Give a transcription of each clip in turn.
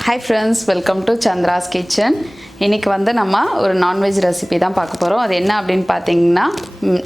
Hi friends welcome to Chandra's kitchen இன்றைக்கி வந்து நம்ம ஒரு நான்வெஜ் ரெசிபி தான் பார்க்க போகிறோம் அது என்ன அப்படின்னு பார்த்தீங்கன்னா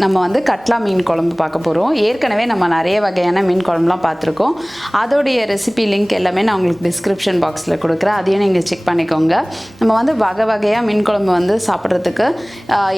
நம்ம வந்து கட்லா மீன் குழம்பு பார்க்க போகிறோம் ஏற்கனவே நம்ம நிறைய வகையான மீன் குழம்புலாம் பார்த்துருக்கோம். அதோடைய ரெசிபி லிங்க் எல்லாமே நான் உங்களுக்கு டிஸ்கிரிப்ஷன் பாக்ஸில் கொடுக்குறேன். அதையும் நீங்கள் செக் பண்ணிக்கோங்க. நம்ம வந்து வகை வகையாக மீன் குழம்பு வந்து சாப்பிட்றதுக்கு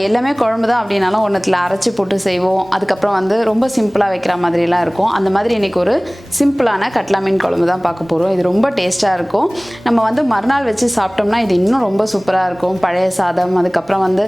எல்லாமே குழம்பு தான் அப்படின்னாலும் ஒன்றத்தில் அரைச்சி போட்டு செய்வோம். அதுக்கப்புறம் வந்து ரொம்ப சிம்பிளாக வைக்கிற மாதிரிலாம் இருக்கும். அந்த மாதிரி இன்றைக்கி ஒரு சிம்பிளான கட்லா மீன் குழம்பு தான் பார்க்க போகிறோம் இது ரொம்ப டேஸ்ட்டாக இருக்கும். நம்ம வந்து மறுநாள் வச்சு சாப்பிட்டோம்னா இது இன்னும் ரொம்ப சூப்பராக இருக்கும் பழைய சாதம் அதுக்கப்புறம் வந்து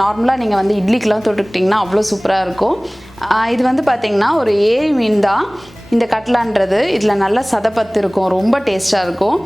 நார்மலாக நீங்கள் வந்து இட்லிக்கெலாம் தொட்டுக்கிட்டிங்கன்னா அவ்வளோ சூப்பராக இருக்கும். இது வந்து பார்த்திங்கன்னா ஒரு ஏரி மீன் தான். இந்த கட்லான்றது இதில் நல்ல சதப்பத்து இருக்கும் ரொம்ப டேஸ்ட்டாக இருக்கும்.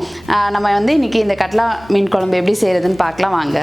நம்ம வந்து இன்றைக்கி இந்த கட்லா மீன் குழம்பு எப்படி செய்கிறதுன்னு பார்க்கலாம் வாங்க.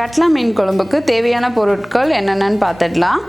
கட்லா மீன் குழம்புக்கு தேவையான பொருட்கள் என்னென்னு பார்த்துடலாம்.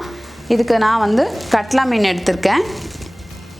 இதுக்கு நான் வந்து கட்லா மீன் எடுத்திருக்கேன்.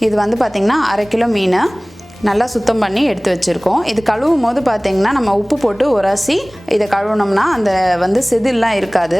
இது வந்து பார்த்திங்கன்னா அரை கிலோ மீன். நல்லா சுத்தம் பண்ணி எடுத்து வச்சுருக்கோம். இது கழுவும் போது பார்த்திங்கன்னா நம்ம உப்பு போட்டு உரசி இதை கழுவுனோம்னா அந்த வந்து செதில்லாம் இருக்காது.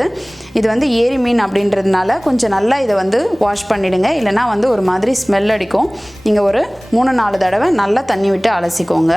இது வந்து ஏரி மீன் அப்படின்றதுனால கொஞ்சம் நல்லா இதை வந்து வாஷ் பண்ணிவிடுங்க இல்லைனா வந்து ஒரு மாதிரி ஸ்மெல் அடிக்கும். நீங்கள் ஒரு மூணு நாலு தடவை நல்லா தண்ணி விட்டு அலசிக்கோங்க.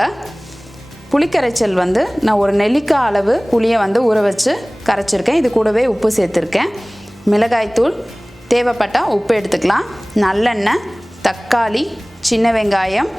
புளிக்கரைச்சல் வந்து நான் ஒரு நெல்லிக்காய் அளவு புளியை வந்து ஊற வச்சு கரைச்சிருக்கேன். இது கூடவே உப்பு சேர்த்துருக்கேன். மிளகாய்த்தூள் தேவைப்பட்டால் உப்பு எடுத்துக்கலாம். நல்லெண்ணெய் தக்காளி சின்ன வெங்காயம்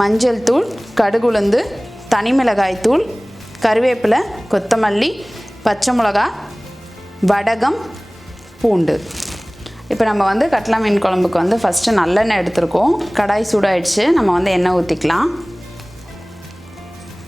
மஞ்சள் தூள் கடுகுளுந்து தனி மிளகாய் தூள் கருவேப்பிலை கொத்தமல்லி பச்சை மிளகா வடகம் பூண்டு. இப்போ நம்ம வந்து கட்லா மீன் குழம்புக்கு வந்து ஃபஸ்ட்டு நல்லெண்ணெய் எடுத்திருக்கோம். கடாய் சூடாயிடுச்சு. நம்ம வந்து எண்ணெய் ஊற்றிக்கலாம்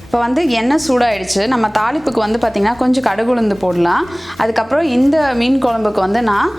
இப்போ வந்து எண்ணெய் சூடாயிடுச்சு. நம்ம தாளிப்புக்கு வந்து பார்த்திங்கன்னா கொஞ்சம் கடுகுலுந்து போடலாம். அதுக்கப்புறம் இந்த மீன் குழம்புக்கு வந்து நான்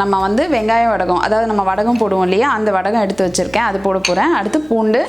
நம்ம வந்து வெங்காயம் வடகம் அதாவது நம்ம வடகம் போடுவோம் இல்லையா? அந்த வடகம் எடுத்து வச்சுருக்கேன். அது போட போகிறேன் அடுத்து பூண்டு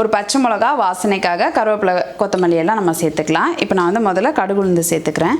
ஒரு பச்சை மிளகா வாசனைக்காக கருவேப்பிலை கொத்தமல்லி எல்லாம் நம்ம சேர்த்துக்கலாம். இப்போ நான் வந்து முதல்ல கடுகுளுந்து சேர்த்துக்கிறேன்.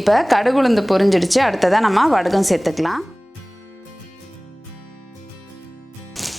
இப்போ கடுகுளுந்து பொரிஞ்சிடுச்சு. அடுத்ததாக நம்ம வடகம் சேர்த்துக்கலாம்.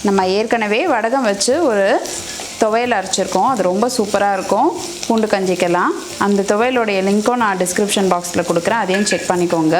நம்ம ஏற்கனவே வடகம் வச்சு ஒரு துவையல் அரைச்சிருக்கோம். அது ரொம்ப சூப்பராக இருக்கும். பூண்டு கஞ்சிக்கெல்லாம். அந்த துவையலோடைய லிங்க்கும் நான் டிஸ்கிரிப்ஷன் பாக்ஸில் கொடுக்குறேன். அதையும் செக் பண்ணிக்கோங்க.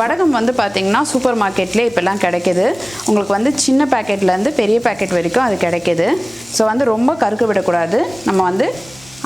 வடகம் வந்து பார்த்திங்கன்னா சூப்பர் மார்க்கெட்லேயே இப்போல்லாம் கிடைக்கிது. உங்களுக்கு வந்து சின்ன பேக்கெட்லேருந்து பெரிய பேக்கெட் வரைக்கும் அது கிடைக்கிது. ஸோ வந்து ரொம்ப கருக்க விடக்கூடாது. நம்ம வந்து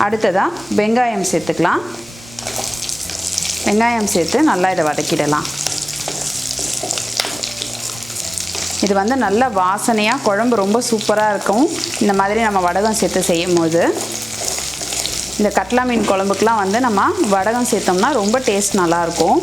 அடுத்ததாக வெங்காயம் சேர்த்துக்கலாம். வெங்காயம் சேர்த்து நல்லா இதை வதக்கிடலாம். இது வந்து நல்ல வாசனையாக குழம்பு ரொம்ப சூப்பராக இருக்கும். இந்த மாதிரி நம்ம வடகம் சேர்த்து செய்யும் போது இந்த கட்லா மீன் குழம்புக்கெலாம் வந்து நம்ம வடகம் சேர்த்தோம்னா ரொம்ப டேஸ்ட் நல்லாயிருக்கும்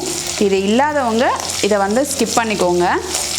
இது இல்லாதவங்க இதை வந்து ஸ்கிப் பண்ணிக்கோங்க.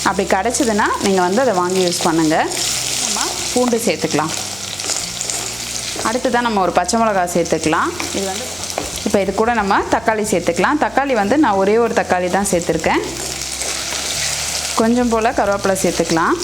அப்படி கிடச்சிதுன்னா நீங்கள் வந்து அதை வாங்கி யூஸ் பண்ணுங்கள் நம்ம பூண்டு சேர்த்துக்கலாம். அடுத்ததான் நம்ம ஒரு பச்சை மிளகாய் சேர்த்துக்கலாம். இது வந்து இப்போ இது கூட நம்ம தக்காளி சேர்த்துக்கலாம். தக்காளி வந்து நான் ஒரே ஒரு தக்காளி தான் சேர்த்துருக்கேன். கொஞ்சம் போல் கருவேப்பிலை சேர்த்துக்கலாம்.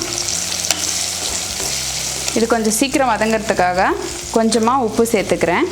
இது கொஞ்சம் சீக்கிரம் வதங்கிறதுக்காக கொஞ்சமாக உப்பு சேர்த்துக்கிறேன்.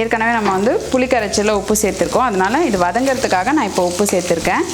ஏற்கனவே நம்ம வந்து புளிக்கரைச்சியில் உப்பு சேர்த்துருக்கோம். அதனால் இது வதங்கிறதுக்காக நான் இப்போ உப்பு சேர்த்துருக்கேன்.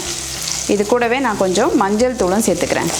இது கூடவே நான் கொஞ்சம் மஞ்சள் தூளும் சேர்த்துக்கிறேன்.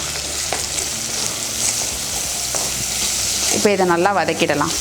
இப்போ இதை நல்லா வதக்கிடலாம்.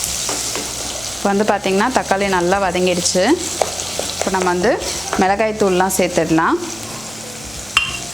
இப்போ வந்து பார்த்திங்கன்னா தக்காளி நல்லா வதங்கிடுச்சு. இப்போ நம்ம வந்து மிளகாய் தூள்லாம் சேர்த்துடலாம்.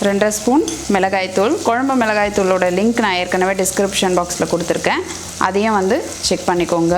ரெண்டரை ஸ்பூன் மிளகாய்த்தூள் குழம்பு மிளகாய்த்தூளோட லிங்க் நான் ஏற்கனவே டிஸ்கிரிப்ஷன் பாக்ஸில் கொடுத்துருக்கேன். அதையும் வந்து செக் பண்ணிக்கோங்க.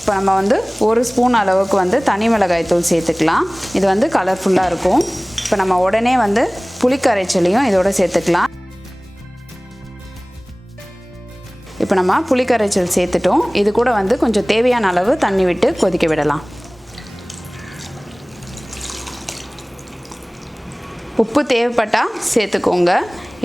இப்போ நம்ம வந்து ஒரு ஸ்பூன் அளவுக்கு வந்து தனி மிளகாய்த்தூள் சேர்த்துக்கலாம். இது வந்து கலர்ஃபுல்லாக இருக்கும். இப்போ நம்ம உடனே வந்து புளிக்கரைச்சலையும் இதோட சேர்த்துக்கலாம். இப்போ நம்ம புளிக்கரைச்சல் சேர்த்துட்டோம். இது கூட வந்து கொஞ்சம் தேவையான அளவு தண்ணி விட்டு கொதிக்க விடலாம். உப்பு தேவைப்பட்டால் சேர்த்துக்கோங்க.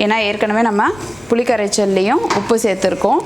ஏன்னா ஏற்கனவே நம்ம புளிக்கரைச்சல்லையும் உப்பு சேர்த்துருக்கோம்.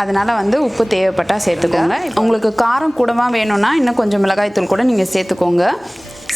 அதனால் வந்து உப்பு தேவைப்பட்டால் சேர்த்துக்கோங்க. உங்களுக்கு காரம் கூடமாக வேணும்னா இன்னும் கொஞ்சம் மிளகாய்த்தூள் கூட நீங்கள் சேர்த்துக்கோங்க.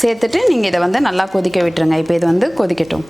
சேர்த்துட்டு நீங்கள் இதை வந்து நல்லா கொதிக்க விட்டுருங்க. இப்போ இது வந்து கொதிக்கட்டும்.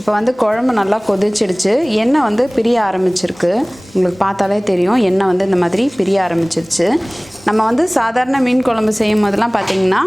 இப்போ வந்து குழம்பு நல்லா கொதிச்சிடுச்சு. எண்ணெய் வந்து பிரிய ஆரம்பிச்சிருக்கு. உங்களுக்கு பார்த்தாலே தெரியும் எண்ணெய் வந்து இந்த மாதிரி பிரிய ஆரம்பிச்சிருச்சு. நம்ம வந்து சாதாரண மீன் குழம்பு செய்யும் போதெல்லாம் பார்த்தீங்கன்னா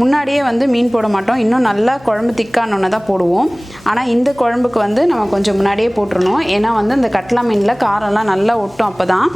முன்னாடியே வந்து மீன் போட மாட்டோம். இன்னும் நல்லா குழம்பு திக்கானோன்னு தான் போடுவோம். ஆனால் இந்த குழம்புக்கு வந்து நம்ம கொஞ்சம் முன்னாடியே போட்டுருணும் ஏன்னா வந்து இந்த கட்லா மீனில் காரம்லாம் நல்லா ஒட்டும் அப்போ தான்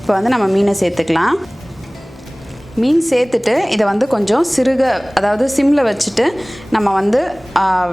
இப்போ வந்து நம்ம மீனை சேர்த்துக்கலாம். மீன் சேர்த்துட்டு இதை வந்து கொஞ்சம் சிறுக அதாவது சிம்மில் வச்சுட்டு நம்ம வந்து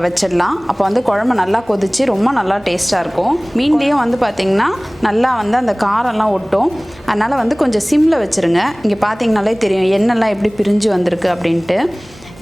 வச்சிடலாம். அப்போ வந்து குழம்பு நல்லா கொதிச்சு ரொம்ப நல்லா டேஸ்ட்டாக இருக்கும். மீன்லேயும் வந்து பார்த்திங்கன்னா நல்லா வந்து அந்த காரம்லாம் ஒட்டும். அதனால் வந்து கொஞ்சம் சிம்மில் வச்சுருங்க. இங்கே பார்த்தீங்கனாலே தெரியும் எண்ணெய்லாம் எப்படி பிரிஞ்சு வந்திருக்கு அப்படின்ட்டு.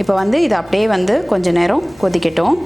இப்போ வந்து இதை அப்படியே வந்து கொஞ்சம் நேரம் கொதிக்கட்டும்.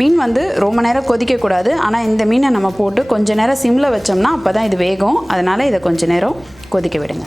மீன் வந்து ரொம்ப நேரம் கொதிக்கக்கூடாது. ஆனால் இந்த மீனை நம்ம போட்டு கொஞ்ச நேரம் சிம்மில் வச்சோம்னா அப்போ தான் இது வேகும். அதனால் இதை கொஞ்சம் நேரம் கொதிக்க விடுங்க.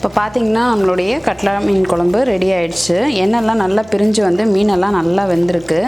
இப்போ பார்த்தீங்கன்னா நம்மளுடைய கட்லா மீன் குழம்பு ரெடி ஆயிடுச்சு. எண்ணெய்லாம் நல்லா பிரிஞ்சு வந்து மீனெல்லாம் நல்லா வெந்திருக்கு.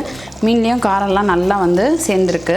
மீன்லேயும் காரம்லாம் நல்லா வந்து சேர்ந்துருக்கு.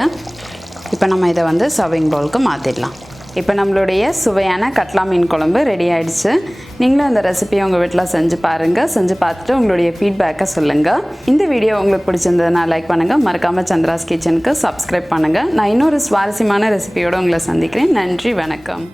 இப்போ நம்ம இதை வந்து சர்விங் பவுலுக்கு மாற்றிடலாம் இப்போ நம்மளுடைய சுவையான கட்லா மீன் குழம்பு ரெடி ஆயிடுச்சு. நீங்களும் அந்த ரெசிபியை உங்கள் வீட்டில் செஞ்சு பாருங்கள் செஞ்சு பார்த்துட்டு உங்களுடைய ஃபீட்பேக்கை சொல்லுங்கள் இந்த வீடியோ உங்களுக்கு பிடிச்சிருந்ததுன்னா லைக் பண்ணுங்கள் மறக்காமல் சந்திராஸ் கிச்சனுக்கு சப்ஸ்கிரைப் பண்ணுங்கள் நான் இன்னொரு சுவாரஸ்யமான ரெசிபியோடு உங்களை சந்திக்கிறேன். நன்றி வணக்கம்.